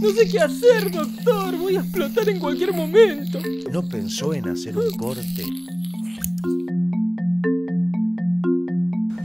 No sé qué hacer, doctor. Voy a explotar en cualquier momento. ¿No pensó en hacer un corte?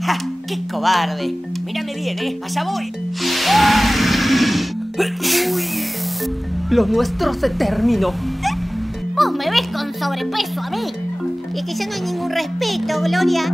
¡Ja! ¡Qué cobarde! Mírame bien, ¿eh? ¡Allá voy! Lo nuestro se terminó. Vos me ves con sobrepeso a mí. Es que ya no hay ningún respeto, Gloria.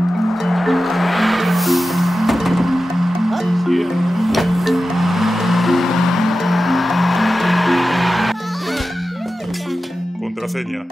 Contraseña.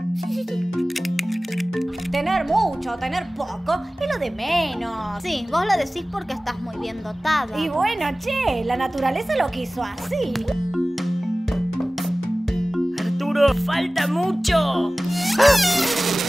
Tener mucho, tener poco, es lo de menos. Sí, vos lo decís porque estás muy bien dotada. Y bueno, che, la naturaleza lo quiso así. Arturo, falta mucho. Hola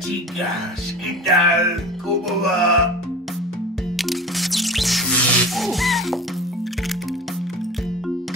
chicas, ¿qué tal? ¿Cómo va?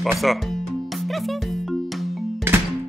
Pasa.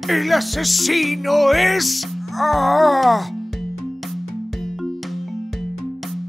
El asesino es... ¡Ah!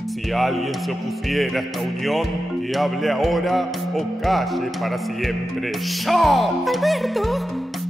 Si alguien se opusiera a esta unión, que hable ahora o calle para siempre. ¡Yo!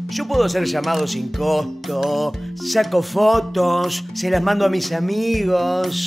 Yo puedo hacer llamados sin costo, saco fotos, se las mando a mis amigos.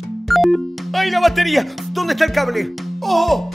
¡Ay, la batería! ¿Dónde está el cable? ¡Oh!